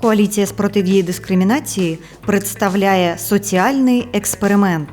Коаліція з протидії дискримінації представляє соціальний експеримент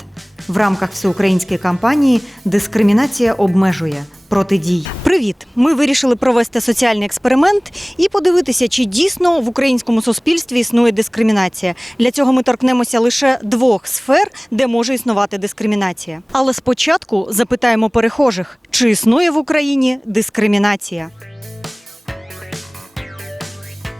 в рамках всеукраїнської кампанії Дискримінація обмежує протидій. Привіт! Ми вирішили провести соціальний експеримент і подивитися, чи дійсно в українському суспільстві існує дискримінація. Для цього ми торкнемося лише двох сфер, де може існувати дискримінація. Але спочатку запитаємо перехожих, чи існує в Україні дискримінація.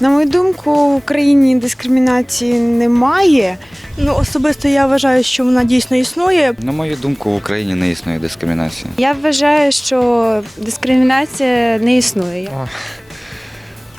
На мою думку, в Україні дискримінації немає. Ну, особисто я вважаю, що вона дійсно існує. На мою думку, в Україні не існує дискримінації. Я вважаю, що дискримінація не існує.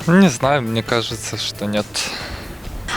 Не знаю, мне кажется, что нет.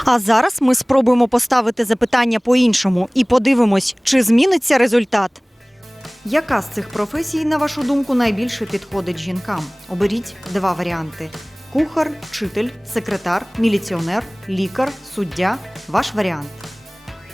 А зараз ми спробуємо поставити запитання по-іншому і подивимось, чи зміниться результат. Яка з цих професій, на вашу думку, найбільше підходить жінкам? Оберіть два варіанти: кухар, вчитель, секретар, міліціонер, лікар, суддя. Ваш варіант.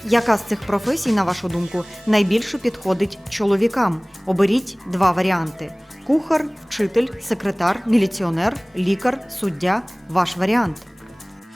Яка з цих професій, на вашу думку, найбільше підходить чоловікам? Оберіть два варіанти: кухар, вчитель, секретар, міліціонер, лікар, суддя. Ваш варіант.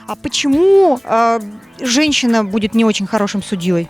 А почему э, женщина будет не очень хорошим судьей?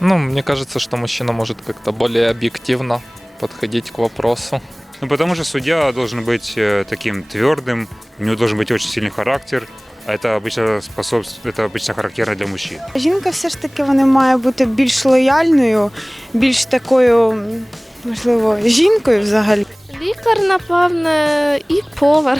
Ну, мне кажется, что мужчина может как-то более объективно подходить к вопросу. Ну, потому что судья должен быть э, таким твердым, у него должен быть очень сильный характер, а это обычно способствует, это обычно характерно для мужчин. Жінка все ж таки вона має бути більш лояльною, більш такою, м, можливо, жінкою взагалі. Лікар, напевне, і повар.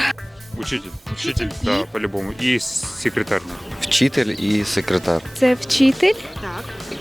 Учитель, учитель, да, по-любому, и секретарь. Вчитель і секретар. Це вчитель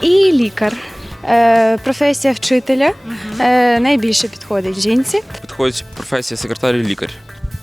і лікар. Е, професія вчителя е, найбільше підходить жінці. Підходить професія секретар і лікар.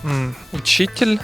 М, Учитель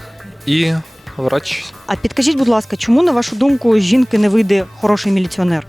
и врач. А підкажіть, будь ласка, чому, на вашу думку, з жінки не вийде хороший міліціонер?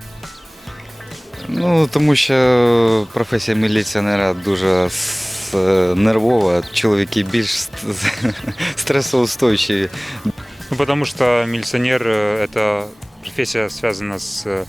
Ну, тому що професія міліціонера дуже с- нервова, чоловіки більш ст- стресоустойчиві. Ну, потому что милиционер э, – это профессия связана с э,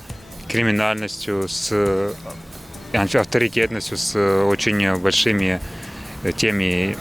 криминальностью, с э, авторитетностью, с э, очень большими э, теми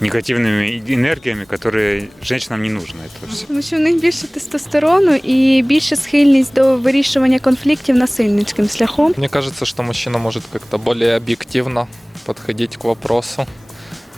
негативными энергиями, которые женщинам не нужны. Это все. Тому що в них більше тестостерону і більше схильність до вирішування конфліктів насильницьким шляхом. Мне кажется, что мужчина может как-то более объективно подходить к вопросу.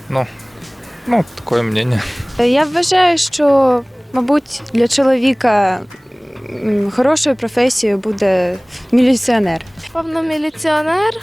Ну, ну, такое мнение. Я вважаю, що, мабуть, для чоловіка м, хорошою професією буде міліціонер. Напевно, міліціонер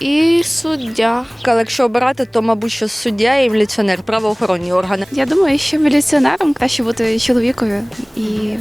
і суддя. Але якщо обирати, то мабуть, що суддя і міліціонер, правоохоронні органи. Я думаю, що міліціонером краще бути чоловікові і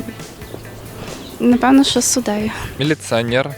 напевно, що суддею. Милиционер.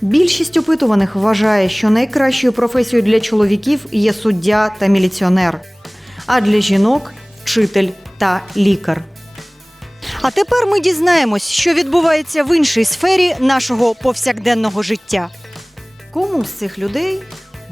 Більшість опитуваних вважає, що найкращою професією для чоловіків є суддя та міліціонер, а для жінок вчитель та лікар. А тепер ми дізнаємось, що відбувається в іншій сфері нашого повсякденного життя. Кому з цих людей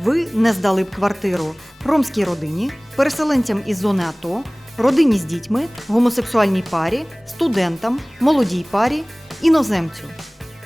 ви не здали б квартиру? Ромській родині, переселенцям із зони АТО, родині з дітьми, гомосексуальній парі, студентам, молодій парі, іноземцю.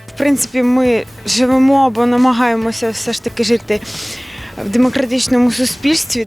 В принципі, ми живемо або намагаємося все ж таки жити в демократичному суспільстві.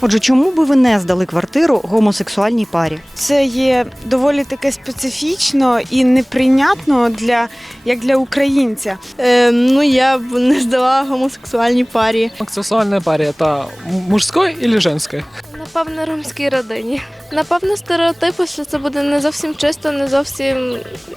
Отже, чому би ви не здали квартиру гомосексуальній парі? Це є доволі таке специфічно і неприйнятно для як для українця. Е, ну, я б не здала гомосексуальній парі. Сексуальная пара это мужской или женской? Напевне, ромській родині. Напевно, стереотипи, що це буде не зовсім чисто, не зовсім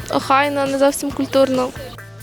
охайно, не зовсім культурно.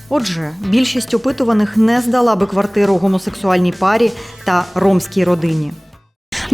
Отже, більшість опитуваних не здала би квартиру гомосексуальній парі та ромській родині.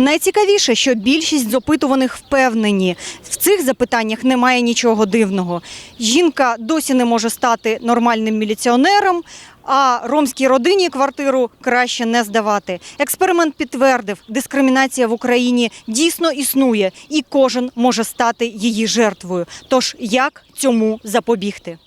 Найцікавіше, що більшість з опитуваних впевнені, в цих запитаннях немає нічого дивного. Жінка досі не може стати нормальним міліціонером, а ромській родині квартиру краще не здавати. Експеримент підтвердив, дискримінація в Україні дійсно існує, і кожен може стати її жертвою. Тож як цьому запобігти?